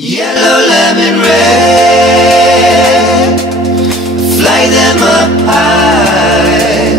Yellow lemon red, fly them up high,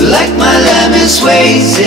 like my lemon sways Swayze.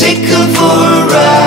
Take them for a ride.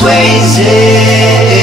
Yellow